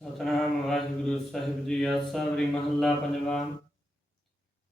ਸਤਨਾਮ ਵਾਹਿਗੁਰੂ ਸਾਹਿਬ ਜੀ, ਆਸਾ ਮਹੱਲਾ ਪੰਜਵਾ।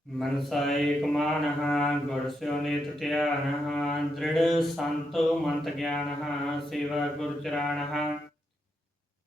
ਮਨਸਾ ਏਕ ਗੁਰ ਸਿਓ ਨੇਤ ਧਿਆਨਹਾ, ਦ੍ਰਿੜ ਸੰਤ ਮੰਤ ਗਿਆਨਹਾ, ਸੇਵਾ ਗੁਰ ਚਰਾਨਹਾ।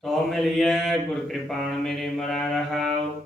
ਤੋ ਮਿਲਿਐ ਗੁਰ ਕਿਰਪਾਨ ਮੇਰੇ ਮਰਾ ਰਹਾਉ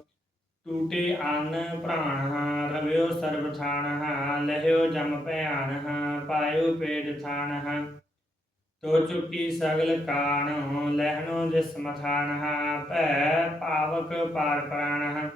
ਟੂਟੇ ਅੰਨ ਪ੍ਰਾਣਹਾ ਰਵਿਓ ਸਰਬ ਥਾਨਹਾ ਲਹਿਓ ਜਮ ਭਿਆਨਹਾ, ਪਾਇਓ ਪੇੜ ਥਾਨਹਾ। ਤੋ ਚੁੱਕੀ ਸਗਲ ਕਾਣ ਲਹਿਣੋ ਜਿਸ ਮਥਾਨਹਾ ਭੈ ਪਾਵਕ ਪਾਰ ਪ੍ਰਾਣਹ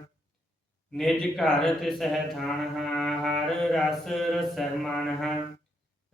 ਨਿਜ ਘਰ ਤਿਸ ਹੈ ਥਾਨਹਾ ਹਰ ਰਸ ਰਸਹਿ ਮਾਨਹ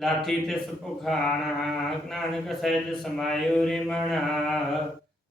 ਲਾਠੀ ਤਿਸ ਪੁਖਾਨਹਾ ਨਾਨਕ ਸਹਿਜ ਸਮਾਇਓ ਰੇ ਮਣਾ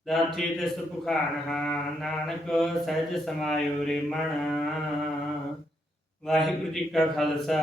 ਲਾਠੀ ਤਿਸ ਪੁਖਾਨਹਾ ਨਾਨਕ ਸਹਿਜ ਸਮਾਇਓ ਰੇ ਮਣਾ ਵਾਹਿਗੁਰੂ ਜੀ ਕਾ ਖਾਲਸਾ,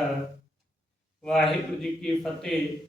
ਵਾਹਿਗੁਰੂ ਜੀ ਕੀ ਫਤਿਹ।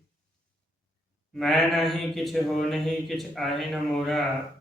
ਮੈਂ ਨਹੀਂ ਕਿਛ ਹੋ ਨਹੀਂ, ਕਿਛ ਆਹੇ ਨ ਮੋਰਾ।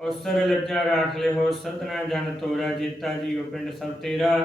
ਔਸਰ ਲੱਜਾ ਰਾਖ ਲਿਓ ਸਤਨਾ ਜਨ ਤੋਰਾ, ਜੀਤਾ ਜੀਉ ਪਿੰਡ ਸਭ ਤੇਰਾ।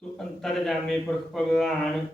ਤੂੰ ਅੰਤਰ ਜਾਮੇ ਪੁਰਖ ਭਗਵਾਨ,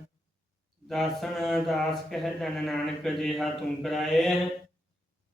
ਦਾਸਨ ਦਾਸ ਕਹਿ ਜਨ ਨਾਨਕ ਜਿਹਾ ਤੂੰ ਕਰਾਏ।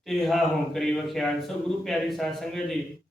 ਤੇਹਾ ਹੋਂ ਕਰੀ ਵਖਿਆਨ ਸੋ ਗੁਰੂ ਪਿਆਰੀ ਸਾਧ ਸੰਗਤ ਜੀ।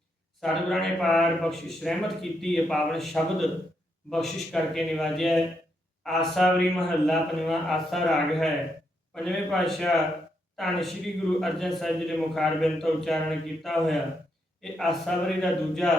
ਸਤਿਗੁਰਾਂ ਨੇ ਪਾਰ ਬਖਸ਼ਿਸ਼ ਰਹਿਮਤ ਕੀਤੀ ਹੈ, ਪਾਵਨ ਸ਼ਬਦ ਬਖਸ਼ਿਸ਼ ਕਰਕੇ ਨਿਵਾਜਿਆ ਹੈ। ਆਸਾਵਰੀ ਮਹੱਲਾ, ਪੰਜਵਾਂ ਆਸਾ ਰਾਗ ਹੈ। ਪੰਜਵੇਂ ਪਾਤਸ਼ਾਹ ਧੰਨ ਸ਼੍ਰੀ ਗੁਰੂ ਅਰਜਨ ਸਾਹਿਬ ਜੀ ਦੇ ਮੁਖਾਰ ਤੋਂ ਉਚਾਰਨ ਕੀਤਾ ਹੋਇਆ। ਇਹ ਆਸਾਵਰੀ ਦਾ ਦੂਜਾ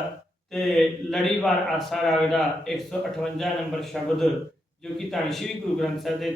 ਤੇ ਲੜੀਵਾਰ ਆਸਾ ਰਾਗ ਦਾ 158 ਨੰਬਰ ਸ਼ਬਦ, ਜੋ ਕਿ ਧੰਨ ਸ਼੍ਰੀ ਗੁਰੂ ਗ੍ਰੰਥ ਸਾਹਿਬ ਦੇ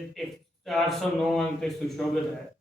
409 ਅੰਕ ਤੇ ਸੁਸ਼ੋਭਿਤ ਹੈ।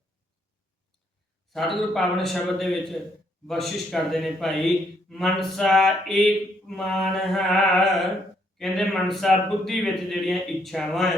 ਸਤਿਗੁਰੂ ਪਾਵਨ ਸ਼ਬਦ ਦੇ ਵਿੱਚ ਬਖਸ਼ਿਸ਼ ਕਰਦੇ ਨੇ ਭਾਈ, ਮਨਸਾ ਏਕ ਮਾਨ ਹੈ ਕਹਿੰਦੇ ਮਨਸਾ ਬੁੱਧੀ ਵਿੱਚ ਜਿਹੜੀਆਂ ਇੱਛਾਵਾਂ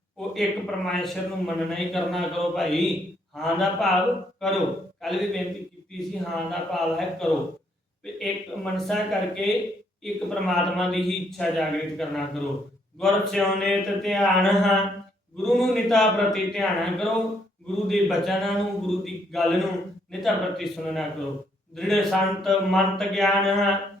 ਉਹ ਇੱਕ ਪਰਮਾਇਸ਼ਰ ਨੂੰ ਮੰਨਣਾ ਹੀ ਕਰਨਾ ਕਰੋ ਭਾਈ। ਹਾਂ ਦਾ ਭਾਵ ਕਰੋ। ਕੱਲ ਵੀ ਬੇਨਤੀ ਕੀਤੀ ਸੀ, ਹਾਂ ਦਾ ਭਾਵ ਹੈ ਕਰੋ। ਇੱਕ ਮਨਸਾ ਕਰਕੇ ਇੱਕ ਪ੍ਰਮਾਤਮਾ ਦੀ ਹੀ ਇੱਛਾ ਜਾਗਰਿਤ ਕਰਨਾ ਕਰੋ। ਗੁਰ ਸਿਉਨੇ ਤੇ ਧਿਆਨ ਹਾਂ, ਗੁਰੂ ਨੂੰ ਨਿਤਾ ਪ੍ਰਤੀ ਧਿਆਨ ਕਰੋ। ਗੁਰੂ ਦੇ ਬਚਨਾਂ ਨੂੰ, ਗੁਰੂ ਦੀ ਗੱਲ ਨੂੰ ਨਿਤਾ ਪ੍ਰਤੀ ਸੁਣਨਾ ਕਰੋ। ਦ੍ਰਿੜ ਸੰਤ, ਮੰਤ ਗਿਆਨ ਹਾਂ,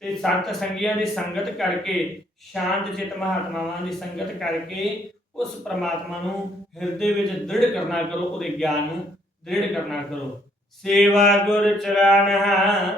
ਤੇ ਸੰਤ ਸੰਗੀਆਂ ਦੀ ਸੰਗਤ ਕਰਕੇ, ਸ਼ਾਂਤ ਚਿਤ ਮਹਾਤਮਾਵਾਂ ਦੀ ਸੰਗਤ ਕਰਕੇ ਉਸ ਪ੍ਰਮਾਤਮਾ ਨੂੰ ਹਿਰਦੇ ਵਿੱਚ ਦ੍ਰਿੜ ਕਰਨਾ ਕਰੋ, ਉਹਦੇ ਗਿਆਨ ਨੂੰ ਦ੍ਰਿੜ ਕਰਨਾ ਕਰੋ। ਸੇਵਾ ਗੁਰ ਚਰਨਹਾ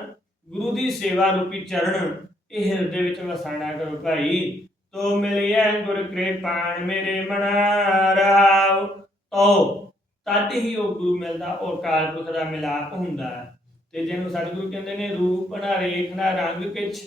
ਗੁਰੂ ਦੀ ਸੇਵਾ ਰੂਪੀ ਚਰਨ, ਇਹ ਹਿਰਦੇ ਵਿੱਚ ਵਸਾਣਾ ਕਰੋ ਭਾਈ। ਤੋ ਮਿਲਿਆ ਗੁਰ ਕਿਰਪਾਨ ਮੇਰੇ ਮਨਾ ਰਹਾਉ ਤੋ, ਤਦ ਹੀ ਉਹ ਗੁਰੂ ਮਿਲਦਾ ਔਰ ਕਾਲਪੁਰਖ ਦਾ ਮਿਲਾਪ ਹੁੰਦਾ। ਤੇ ਜਿਹਨੂੰ ਸਤਿਗੁਰੂ ਕਹਿੰਦੇ ਨੇ, ਰੂਪ ਨਾ ਰੇਖ ਨਾ ਰੰਗ ਕਿਛ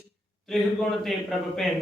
ਤ੍ਰਿਗੁਣ ਤੇ ਪ੍ਰਭ ਭਿੰਨ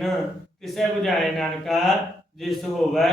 ਤਿਸੈ 부ਝਾਏ ਨਾਨਕਾ, ਜਿਸ ਹੋਵੇ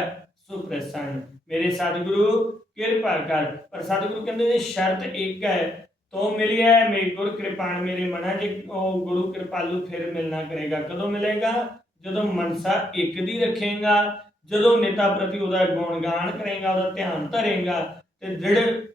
ਸੁਪ੍ਰਸੰਨ। ਮੇਰੇ ਸਤਿਗੁਰੂ, ਕਿਰਪਾ ਕਰ। ਪਰ ਸਤਿਗੁਰੂ ਕਹਿੰਦੇ ਨੇ ਸ਼ਰਤ ਇੱਕ ਹੈ, ਤੋ ਮਿਲਿਆ ਹੈ ਗੁਰ ਕਿਰਪਾਨ ਮੇਰੇ ਮਨਾ ਜੇ ਉਹ ਗੁਰੂ ਕਿਰਪਾਲੂ ਫਿਰ ਮਿਲਣਾ ਕਰੇਗਾ। ਕਦੋਂ ਮਿਲੇਗਾ? ਜਦੋਂ ਮਨਸਾ ਇੱਕ ਦੀ ਰੱਖੇਗਾ, ਜਦੋਂ ਨੇਤਾ ਪ੍ਰਤੀ ਉਹਦਾ ਗੁਣਗਾਨ ਕਰੇਗਾ, ਉਹਦਾ ਧਿਆਨ ਧਰੇਗਾ ਤੇ ਦ੍ਰਿੜ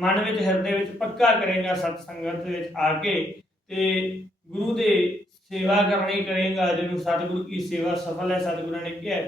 ਮਨ ਵਿੱਚ, ਹਿਰਦੇ ਵਿੱਚ ਪੱਕਾ ਕਰੇਗਾ ਸਤ ਸੰਗਤ ਵਿੱਚ ਆ ਕੇ ਤੇ ਗੁਰੂ ਦੇ ਸੇਵਾ ਕਰਨੀ ਕਰੇਗਾ, ਜਿਹਨੂੰ ਸਤਿਗੁਰੂ ਕੀ ਸੇਵਾ ਸਫਲ ਹੈ, ਸਤਿਗੁਰਾਂ ਨੇ ਕਿਹਾ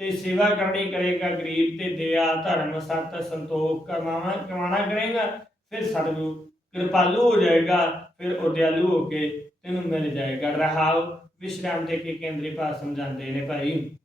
ਤੇ ਸੇਵਾ ਕਰਨੀ ਕਰੇਗਾ, ਗਰੀਬ ਤੇ ਦਇਆ, ਧਰਮ, ਸਤ, ਸੰਤੋਖ ਕਮਾਣਾ ਕਮਾਣਾ ਕਰੇਗਾ, ਫਿਰ ਸਤਿਗੁਰੂ ਕਿਰਪਾਲੂ ਹੋ ਜਾਏਗਾ, ਫਿਰ ਉਹ ਹੋ ਕੇ ਤੈਨੂੰ ਮਿਲ ਜਾਏਗਾ। ਰਹਾਉ ਵਿਸ਼ਰਾਮ ਦੇ ਕੇ ਕੇਂਦਰੀ ਭਾਸ਼ਾ ਸਮਝਾਉਂਦੇ ਨੇ ਭਾਈ।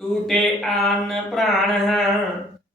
ਟੂਟੇ ਆਨ ਪ੍ਰਾਣ ਹੈ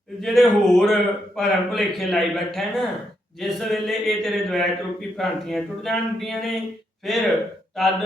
ਜਿਹੜੇ ਹੋਰ ਭਰਮ ਭੁਲੇਖੇ ਲਾਈ ਬੈਠੇ ਨਾ, ਜਿਸ ਵੇਲੇ ਇਹ ਤੇਰੇ ਦ્વੈਤ ਰੂਪੀ ਭ੍ਰਾਂਤੀਆਂ ਟੁੱਟ ਜਾਂਦੀਆਂ ਨੇ, ਫਿਰ ਤਦ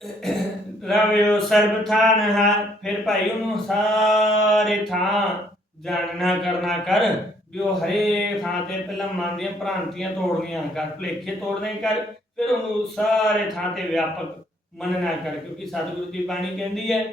ਰਵਿਓ ਸਰਬ ਥਾਨ ਹੈ ਫਿਰ ਭਾਈ ਉਹਨੂੰ ਸਾਰੇ ਥਾਂ ਜਾਣਨਾ ਕਰਨਾ ਕਰ, ਵੀ ਉਹ ਹਰੇ ਥਾਂ ਤੇ ਪਹਿਲਾਂ ਮਨ ਦੀਆਂ ਭ੍ਰਾਂਤੀਆਂ ਤੋੜਨੀਆਂ ਕਰ, ਭੁਲੇਖੇ ਤੋੜਨੇ ਕਰ, ਫਿਰ ਉਹਨੂੰ ਸਾਰੇ ਥਾਂ ਤੇ ਵਿਆਪਕ ਮੰਨਣਾ ਕਰ, ਕਿਉਂਕਿ ਸਤਿਗੁਰੂ ਦੀ ਬਾਣੀ ਕਹਿੰਦੀ ਹੈ,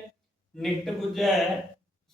ਨਿਕਟ ਬੁਝੈ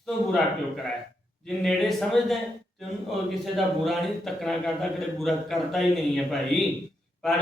ਸੋ ਬੁਰਾ ਕਿਉ ਕਰਾਏ ਜੇ ਨੇੜੇ ਸਮਝਦਾ ਤੇ ਉਹਨੂੰ ਉਹ ਕਿਸੇ ਦਾ ਬੁਰਾ ਨਹੀਂ ਤੱਕਣਾ ਕਰਦਾ, ਕਦੇ ਬੁਰਾ ਕਰਦਾ ਹੀ ਨਹੀਂ ਹੈ ਭਾਈ। ਪਰ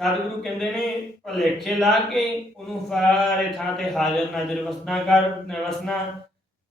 ਸਤਿਗੁਰੂ ਕਹਿੰਦੇ ਨੇ, ਭਲੇਖੇ ਲਾ ਕੇ ਉਹਨੂੰ ਸਾਰੇ ਥਾਂ ਤੇ ਹਾਜ਼ਰ ਨਾਜ਼ਰ ਵਸਣਾ ਕਰ ਵਸਣਾ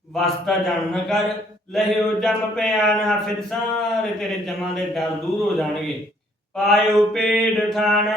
ਵਸਤਾ ਜਾਣਨਾ ਕਰ। ਲਹਿਓ ਜਮ ਪਿਆਨ ਫਿਰ ਸਾਰੇ ਤੇਰੇ ਜਮਾਂ ਦੇ ਡਰ ਦੂਰ ਹੋ ਜਾਣਗੇ। ਪਾਇਓ ਪੇੜ ਥਾਨ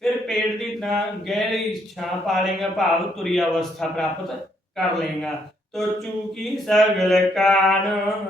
ਫਿਰ ਪੇੜ ਦੀ ਤਾਂ ਗਹਿਰੀ ਛਾਂ ਪਾ ਲੇਗਾ, ਭਾਵ ਤੁਰੀ ਅਵਸਥਾ ਪ੍ਰਾਪਤ ਕਰ ਲੇਗਾ। ਤੋ ਚੂਕੀ ਸਗਲ ਕਾਨ,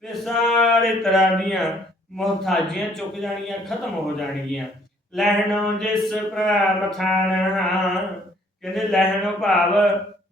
ਫਿਰ ਸਾਰੇ ਤਰ੍ਹਾਂ ਦੀਆਂ ਮੁਹਤਾਜੀਆਂ ਚੁੱਕ ਜਾਣਗੀਆਂ, ਖਤਮ ਹੋ ਜਾਣਗੀਆਂ। ਲਹਿਣੋ ਜਿਸ ਪ੍ਰਭ ਥਾਨ ਕਹਿੰਦੇ ਲਹਿਣੋ ਭਾਵ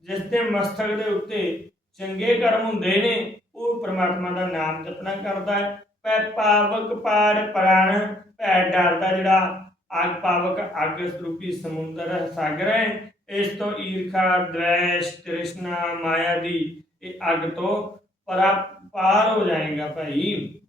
ਜਿਸ ਦੇ ਮਸਤਕ ਦੇ ਉੱਤੇ ਚੰਗੇ ਕਰਮ ਹੁੰਦੇ ਨੇ ਉਹ ਪ੍ਰਮਾਤਮਾ ਦਾ ਨਾਮ ਜਪਣਾ ਕਰਦਾ ਹੈ। ਪੈ ਪਾਵਕ ਪਾਰ ਪ੍ਰਾਣ ਭੈ ਡਰਦਾ ਜਿਹੜਾ ਅਗ ਪਾਵਕ ਅੱਗ ਸਰੂਪੀ ਸਮੁੰਦਰ ਹੈ, ਸਾਗਰ ਹੈ। ਇਸ ਤੋਂ ਈਰਖਾ ਦ્વੈਸ਼ ਤ੍ਰਿਸ਼ਨਾ ਮਾਇਆ ਦੀ ਇਹ ਅਗ ਤੋਂ ਪਰਾ ਪਾਰ ਹੋ ਜਾਏਗਾ ਭਾਈ।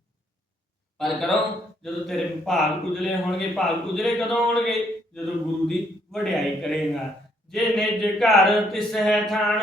ਪਰ ਕਰੋ ਜਦੋਂ ਤੇਰੇ ਭਾਗ ਉਜਲੇ ਹੋਣਗੇ, ਭਾਗ ਉਜਲੇ ਕਦੋਂ ਹੋਣਗੇ? ਜਦੋਂ ਗੁਰੂ ਦੀ ਵਡਿਆਈ ਕਰੇਗਾ। ਜੇ ਨਿਜ ਘਰ ਤਿਸ ਹੈ ਥਾਨ,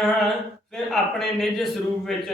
ਫਿਰ ਆਪਣੇ ਨਿਜ ਸਰੂਪ ਵਿੱਚ,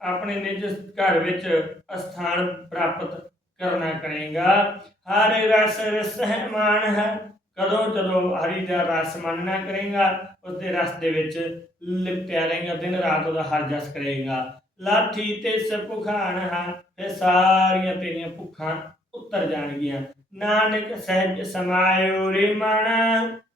ਆਪਣੇ ਨਿਜ ਘਰ ਵਿੱਚ ਅਸਥਾਨ ਪ੍ਰਾਪਤ ਕਰਨਾ ਕਰੇਗਾ। ਹਰ ਰਸ ਰਸ ਹੈ ਮਾਨ ਹੈ ਕਦੋਂ ਜਦੋਂ ਹਰੀ ਦਾ ਰਸ ਮੰਨਣਾ ਕਰੇਗਾ ਉਸ ਦੇ ਰਸ ਦੇ ਵਿੱਚ ਲਿਪਟਿਆ ਰਹੇਗਾ, ਦਿਨ ਰਾਤ ਉਹਦਾ ਹਰ ਜਸ ਕਰੇਗਾ। ਲਾਠੀ ਤੇ ਸਪੁਖਾਨ ਹੈ ਫਿਰ ਸਾਰੀਆਂ ਤੇਰੀਆਂ ਭੁੱਖਾਂ ਉਤਰ ਜਾਣਗੀਆਂ। ਨਾਨਕ ਸਹਿਜ ਸਮਾਇਓ ਰੇ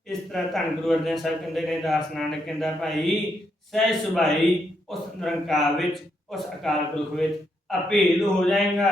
ਇਸ ਤਰ੍ਹਾਂ ਧੰਨ ਗੁਰੂ ਅਰਜਨ ਸਾਹਿਬ ਕਹਿੰਦੇ ਨੇ, ਦਾਸ ਨਾਨਕ ਕਹਿੰਦਾ, ਭਾਈ ਸਹਿਜ ਸੁਭਾਈ, ਉਸ ਨਿਰੰਕਾਰ ਵਿੱਚ, ਉਸ ਅਕਾਲ ਪੁਰਖ ਵਿੱਚ ਅਭੇਦ ਹੋ ਜਾਏਗਾ।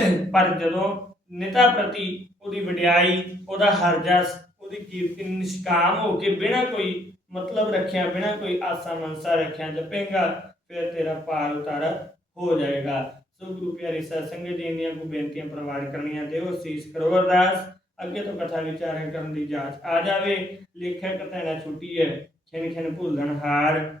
ਪਰ ਜਦੋਂ ਨਿਤਾ ਪ੍ਰਤੀ ਉਹਦੀ ਵਡਿਆਈ, ਉਹਦਾ ਹਰਜਸ ਉਹਦੀ ਕੀਰਤੀ ਨਿਸ਼ਕਾਮ ਹੋ ਕੇ ਬਿਨਾਂ ਕੋਈ ਮਤਲਬ ਰੱਖਿਆ, ਬਿਨਾਂ ਕੋਈ ਆਸਾ ਮਨਸਾ ਰੱਖਿਆ ਜਪੇਗਾ, ਫਿਰ ਤੇਰਾ ਪਾਰ ਉਤਾਰਾ ਹੋ ਜਾਏਗਾ। ਸੋ ਗੁਰੂ ਪਿਆਰੀ ਸਾਧ ਸੰਗਤ ਜੀ ਦੀਆਂ ਕੋ ਬੇਨਤੀਆਂ ਪ੍ਰਵਾਨ ਕਰਨੀਆਂ ਦਿਓ ਸੀਸ ਕਰੋ ਅਰਦਾਸ। ਅੱਗੇ ਤੋਂ ਕਥਾ ਵਿਚਾਰਨ ਕਰਨ ਦੀ ਜਾਂਚ ਆ ਜਾਵੇ। ਲੇਖਕ ਤੈਨਾ ਛੁੱਟੀ ਹੈ। ਖਿਨ ਖਿਨ ਭੁੱਲਣ ਹਾਰ,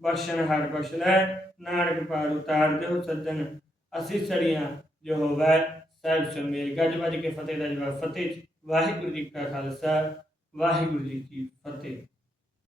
ਬਖਸ਼ਣ ਹਾਰ ਬਖਸ਼ ਲੈ। ਨਾਨਕ ਪਾਰ ਉਤਾਰ ਦਿਓ ਸੱਜਣ। ਅਸੀਂ ਸੜੀਆਂ ਜੋ ਹੋਵੇ, ਸਾਹਿਬ ਸੁਮੇਲ। ਗੱਜ ਵੱਜ ਕੇ ਫਤਿਹ ਦਾ ਜਵਾਬ ਫਤਿਹ ਵਾਹਿਗੁਰੂ ਜੀ ਕਾ ਖਾਲਸਾ, ਵਾਹਿਗੁਰੂ ਜੀ ਕੀ ਫਤਿਹ।